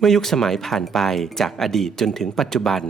เมื่อยุคสมัยผ่านไปจากอดีตจนถึงปัจจุบัน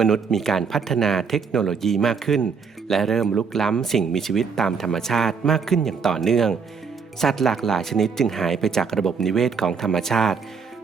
มนุษย์มีการพัฒนาเทคโนโลยีมากขึ้น และเริ่มลุกล้ำสิ่งมีชีวิตตามธรรมชาติมากขึ้นอย่างต่อเนื่อง สัตว์หลากหลายชนิดจึงหายไปจากระบบนิเวศของธรรมชาติ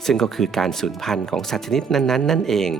ซึ่งก็คือการสูญพันธุ์ของสัตว์ชนิดนั้นๆนั่นเอง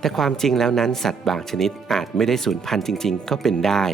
แต่ความจริงแล้วนั้นสัตว์บางชนิดอาจไม่ได้สูญพันธุ์จริง ๆ ก็เป็นได้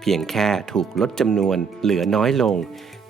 เพียงแค่ถูกลดจำนวนเหลือน้อยลง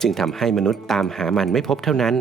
จึงทำให้มนุษย์ตามหามันไม่พบเท่านั้น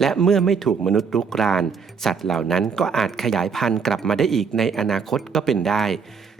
และเมื่อไม่ถูกมนุษย์รุกราน สัตว์เหล่านั้นก็อาจขยายพันธุ์กลับมาได้อีกในอนาคตก็เป็นได้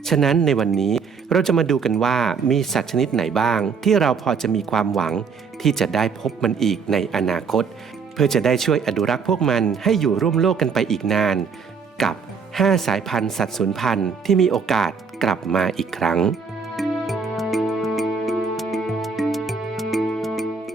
ฉะนั้นในวันนี้เราจะมาดูกันว่ามีสัตว์ชนิดไหนบ้าง ที่เราพอจะมีความหวัง ที่จะได้พบมันอีกในอนาคต เพื่อจะได้ช่วยอนุรักษ์พวกมันให้อยู่ร่วมโลกกันไปอีกนาน กับ 5 สายพันธุ์สัตว์สูญพันธุ์ที่มีโอกาสกลับมาอีกครั้ง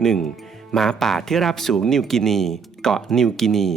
1. หมาป่าที่ราบสูงนิวกินี เกาะนิวกินี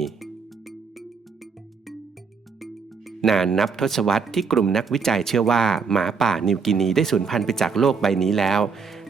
นานนับทศวรรษที่กลุ่มนักวิจัยเชื่อว่าหมาป่านิวกินีได้สูญพันธุ์ไปจากโลกใบนี้แล้ว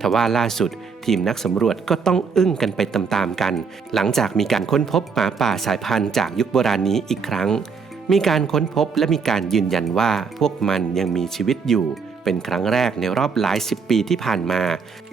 ทว่าล่าสุดทีมนักสำรวจก็ต้องอึ้งกันไปตามๆกัน หลังจากมีการค้นพบหมาป่าสายพันธุ์จากยุคโบราณนี้อีกครั้ง มีการค้นพบและมีการยืนยันว่าพวกมันยังมีชีวิตอยู่ เป็นครั้งแรกในรอบหลายสิบปีที่ผ่านมา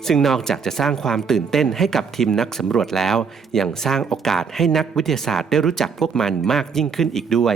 ซึ่งนอกจากจะสร้างความตื่นเต้นให้กับทีมนักสำรวจแล้ว ยังสร้างโอกาสให้นักวิทยาศาสตร์ได้รู้จักพวกมันมากยิ่งขึ้นอีกด้วย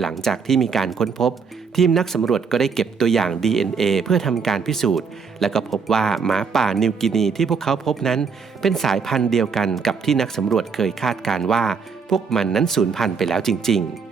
หลังจากที่มีการค้นพบ ทีมนักสำรวจก็ได้เก็บตัวอย่าง DNA เพื่อทำการพิสูจน์ และก็พบว่าหมาป่านิวกินีที่พวกเขาพบนั้น เป็นสายพันธุ์เดียวกันกับที่นักสำรวจเคยคาดการณ์ว่า พวกมันนั้นสูญพันธุ์ไปแล้วจริง ๆ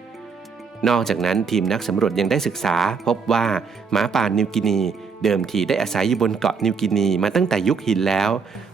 นอกจากนั้นทีมนักสำรวจยังได้ศึกษา พบว่าหมาป่านิวกินี เดิมทีได้อาศัยอยู่บนเกาะนิวกินีมาตั้งแต่ยุคหินแล้ว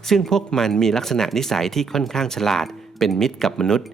ซึ่งพวกมันมีลักษณะนิสัยที่ค่อนข้างฉลาด เป็นมิตรกับมนุษย์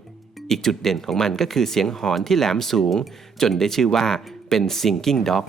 อีกจุดเด่นของมันก็คือเสียงหอนที่แหลมสูง จนได้ชื่อว่าเป็น singing dog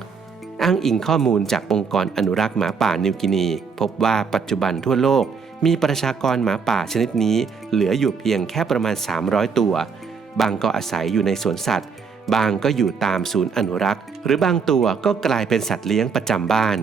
อ้างอิงข้อมูลจากองค์กรอนุรักษ์หมาป่านิวกินี พบว่าปัจจุบันทั่วโลก มีประชากรหมาป่าชนิดนี้ เหลืออยู่เพียงแค่ประมาณ 300 ตัว บางก็อาศัยอยู่ในสวนสัตว์ บางก็อยู่ตามศูนย์อนุรักษ์ หรือบางตัวก็กลายเป็นสัตว์เลี้ยงประจำบ้าน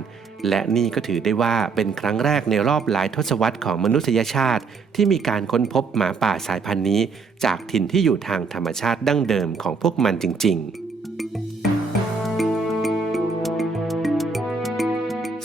และนี่ก็ถือได้ว่าเป็นครั้งแรกในรอบหลายทศวรรษของมนุษยชาติ ที่มีการค้นพบหมาป่าสายพันธุ์นี้ จากถิ่นที่อยู่ทางธรรมชาติดั้งเดิมของพวกมันจริง ๆ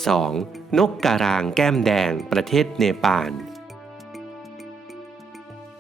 2. นกการางแก้มแดง ประเทศเนปาล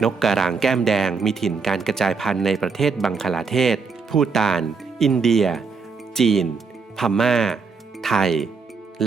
นกการางแก้มแดงมีถิ่นการกระจายพันธุ์ในประเทศบังคลาเทศ พูตาน อินเดีย จีน พม่า ไทย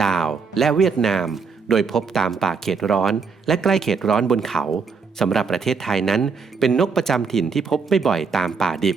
ลาว และเวียดนาม โดยพบตามป่าเขตร้อน และใกล้เขตร้อนบนเขาสำหรับประเทศไทยนั้น เป็นนกประจำถิ่นที่พบไม่บ่อยตามป่าดิบ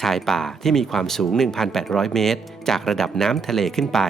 ชายป่าที่มีความสูง 1,800 เมตร จากระดับน้ำทะเลขึ้นไป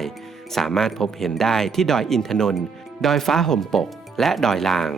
สามารถพบเห็นได้ที่ดอยอินทนนท์ดอยฟ้าห่มปก และดอยลาง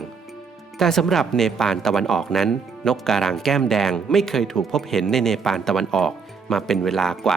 แต่สำหรับเนปาลตะวันออกนั้น นกการางแก้มแดงไม่เคยถูกพบเห็นในเนปาลตะวันออก มาเป็นเวลากว่า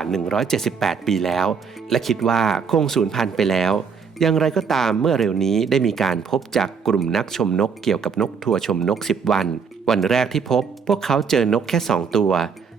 178 ปีแล้ว และคิดว่าคงสูญพันธุ์ไปแล้ว อย่างไรก็ตามเมื่อเร็วนี้ได้มีการพบจากกลุ่มนักชมนกเกี่ยวกับนกทัวร์ชมนก 10 วัน วันแรกที่พบ พวกเขาเจอนกแค่ 2 ตัว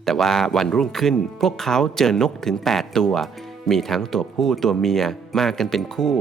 แต่ว่าวันรุ่งขึ้น พวกเขาเจอนกถึง 8 ตัว มีทั้งตัวผู้ตัวเมียมากันเป็นคู่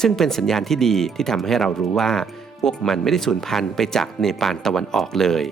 ซึ่งเป็นสัญญาณที่ดีที่ทำให้เรารู้ว่า พวกมันไม่ได้สูญพันธุ์ไปจากเนปาลตะวันออกเลย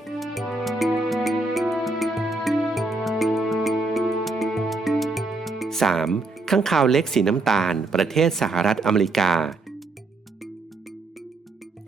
3. ข้างคาวเล็กสีน้ำตาล ประเทศสหรัฐอเมริกา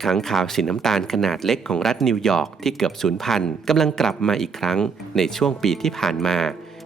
ขังขาวสีน้ำตาลขนาดเล็กของรัฐนิวยอร์กที่เกือบสูญพันธุ์กำลังกลับมาอีกครั้งในช่วงปีที่ผ่านมา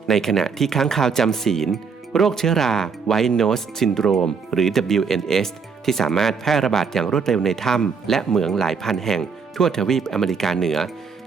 ในขณะที่ค้างคาวจำศีล โรคเชื้อราไวโนสซินโดรม หรือ WNS ที่สามารถแพร่ระบาดอย่างรวดเร็วในถ้ำและเหมืองหลายพันแห่งทั่วทวีปอเมริกาเหนือ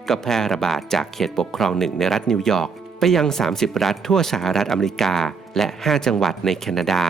ก็แพร่ระบาดจากเขตปกครองหนึ่งในรัฐนิวยอร์ก ไปยัง 30 รัฐทั่วสหรัฐอเมริกา และ 5 จังหวัดในแคนาดา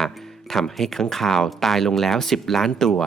ทำให้ค้างคาวตายลงแล้ว 10 ล้านตัว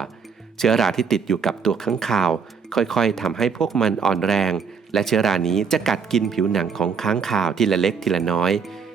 เชื้อราที่ติดอยู่กับตัวค้างคาว ค่อยๆทำให้พวกมันอ่อนแรง และเชื้อรานี้จะกัดกินผิวหนังของค้างคาวทีละเล็กทีละน้อย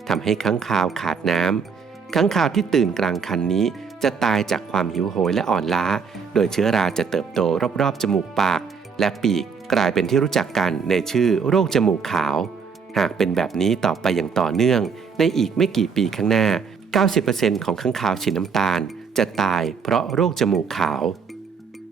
ทำให้ค้างคาวขาดน้ำค้างคาวที่ตื่นกลางคันนี้ จะตายจากความหิวโหยและอ่อนล้า โดยเชื้อราจะเติบโตรอบๆจมูกปาก และปีกกลายเป็นที่รู้จักกันในชื่อโรคจมูกขาว หากเป็นแบบนี้ต่อไปอย่างต่อเนื่อง ในอีกไม่กี่ปีข้างหน้า 90%ของข้างคาวฉีดน้ำตาล จะตายเพราะโรคจมูกขาว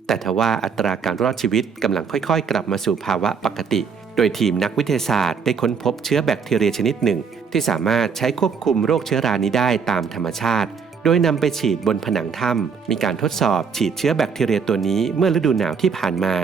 แต่ทว่าอัตราการรอดชีวิตกำลังค่อยๆ กลับมาสู่ภาวะปกติ โดยทีมนักวิทยาศาสตร์ได้ค้นพบเชื้อแบคทีเรียชนิดหนึ่ง ที่สามารถใช้ควบคุมโรคเชื้อรานี้ได้ตามธรรมชาติ โดยนำไปฉีดบนผนังถ้ำมีการทดสอบฉีดเชื้อแบคทีเรียตัวนี้เมื่อฤดูหนาวที่ผ่านมา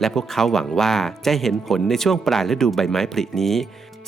และพวกเขาหวังว่าจะเห็นผลในช่วงปลายฤดูใบไม้ผลินี้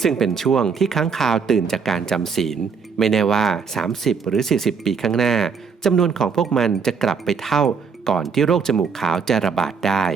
ซึ่งเป็นช่วงที่ค้างคาวตื่นจากการจำศีล ไม่แน่ว่า 30 หรือ 40 ปีข้างหน้าจำนวนของพวกมันจะกลับไปเท่าก่อนที่โรคจมูกขาวจะระบาดได้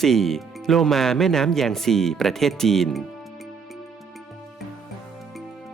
4. โลมาแม่น้ำแยงซีประเทศจีน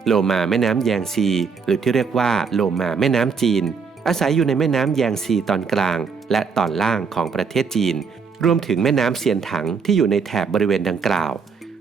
โลมาแม่น้ำแยงซี หรือที่เรียกว่าโลมาแม่น้ำจีน อาศัยอยู่ในแม่น้ำแยงซีตอนกลาง และตอนล่างของประเทศจีน รวมถึงแม่น้ำเซียนถังที่อยู่ในแถบบริเวณดังกล่าว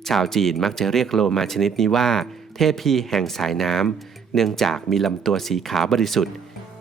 ชาวจีนมักจะเรียกโลมาชนิดนี้ว่า เทพีแห่งสายน้ำเนื่องจากมีลำตัวสีขาวบริสุทธิ์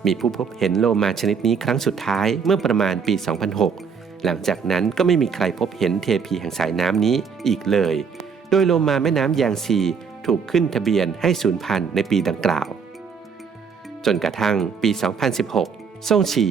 มีผู้พบเห็นโลมาชนิดนี้ครั้งสุดท้ายเมื่อประมาณปี 2006 หลังจากนั้นก็ไม่มีใครพบเห็นเทพีแห่งสายน้ำนี้อีกเลย โดยโลมาแม่น้ำยางซีถูกขึ้นทะเบียนให้สูญพันธุ์ในปีดังกล่าว จนกระทั่งปี 2016 ซ่งฉี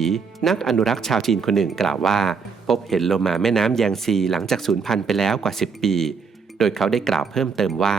นักอนุรักษ์ชาวจีนคนหนึ่งกล่าวว่า พบเห็นโลมาแม่น้ำยางซีหลังจากสูญพันธุ์ไปแล้วกว่า 10 ปี โดยเขาได้กล่าวเพิ่มเติมว่า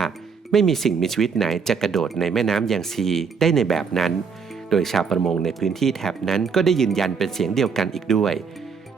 ไม่มีสิ่งมีชีวิตไหนจะกระโดดในแม่น้ำยางซีได้ในแบบนั้น โดยชาวประมงในพื้นที่แถบนั้นก็ได้ยืนยันเป็นเสียงเดียวกันอีกด้วย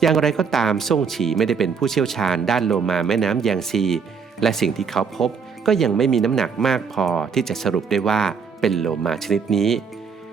อย่างไรก็ตามซ่งฉีไม่ได้เป็นผู้เชี่ยวชาญด้านโลมาแม่น้ำยางซี และสิ่งที่เขาพบก็ยังไม่มีน้ำหนักมากพอที่จะสรุปได้ว่าเป็นโลมาชนิดนี้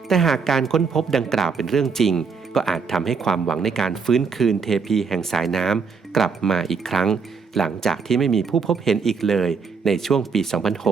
แต่หากการค้นพบดังกล่าวเป็นเรื่องจริง ก็อาจทำให้ความหวังในการฟื้นคืนเทพีแห่งสายน้ำกลับมาอีกครั้ง หลังจากที่ไม่มีผู้พบเห็นอีกเลยในช่วงปี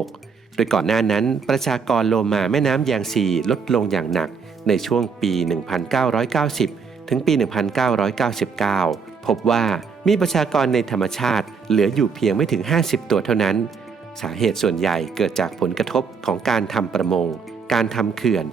2006 โดยก่อนหน้านั้นประชากรโลมาแม่น้ำยางซีลดลงอย่างหนักในช่วงปี 1990 ถึงปี 1999 พบว่ามีประชากรในธรรมชาติเหลืออยู่เพียงไม่ถึง 50 ตัวเท่านั้น สาเหตุส่วนใหญ่เกิดจากผลกระทบของการทำประมง การทำเขื่อน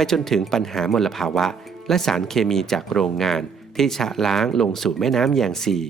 ไปจนถึงปัญหามลภาวะ และสารเคมีจากโรงงานที่ชะล้างลงสู่แม่น้ำยางซี 5.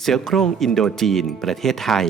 เสือโคร่งอินโดจีน ประเทศไทย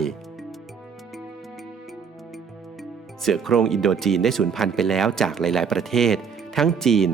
เสือโคร่งอินโดจีนได้สูญพันธุ์ไปแล้วจากหลาย ๆ ประเทศ ทั้งจีน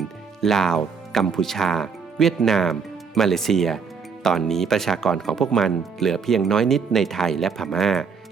ลาว กัมพูชา เวียดนาม มาเลเซีย ตอนนี้ประชากรของพวกมันเหลือเพียงน้อยนิดในไทยและพม่า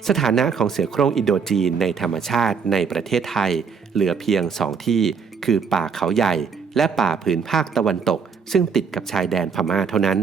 สถานะของเสือโคร่งอินโดจีนในธรรมชาติในประเทศไทย เหลือเพียงสองที่ คือป่าเขาใหญ่ และป่าผืนภาคตะวันตก ซึ่งติดกับชายแดนพม่าเท่านั้น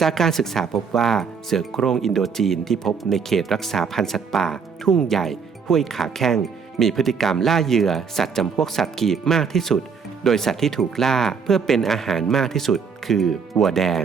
จากการศึกษาพบว่าเสือโคร่งอินโดจีนที่พบในเขตรักษาพันธุ์สัตว์ป่า ทุ่งใหญ่ ห้วยขาแข้ง มีพฤติกรรมล่าเหยื่อ สัตว์จำพวกสัตว์กีบมากที่สุด โดยสัตว์ที่ถูกล่าเพื่อเป็นอาหารมากที่สุด คือวัวแดง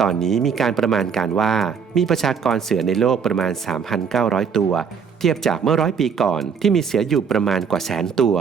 ตอนนี้มีการประมาณการว่ามีประชากรเสือในโลกประมาณ 3,900 ตัว เทียบจากเมื่อร้อยปีก่อนที่มีเสืออยู่ประมาณกว่าแสนตัว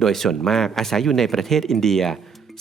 โดยส่วนมากอาศัยอยู่ในประเทศอินเดีย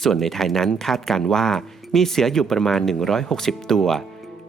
ส่วนในไทยนั้นคาดการว่ามีเสืออยู่ประมาณ 160 ตัว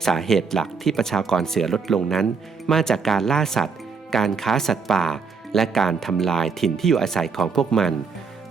สาเหตุหลักที่ประชากรเสือลดลงนั้น มาจากการล่าสัตว์ การค้าสัตว์ป่า และการทำลายถิ่นที่อยู่อาศัยของพวกมัน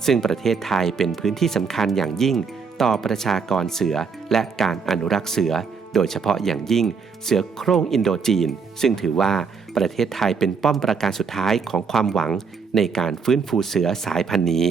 ซึ่งประเทศไทยเป็นพื้นที่สำคัญอย่างยิ่ง ต่อประชากรเสือและการอนุรักษ์เสือ โดยเฉพาะอย่างยิ่งเสือโคร่งอินโดจีน ซึ่งถือว่าประเทศไทยเป็นป้อมปราการสุดท้ายของความหวังในการฟื้นฟูเสือสายพันธุ์นี้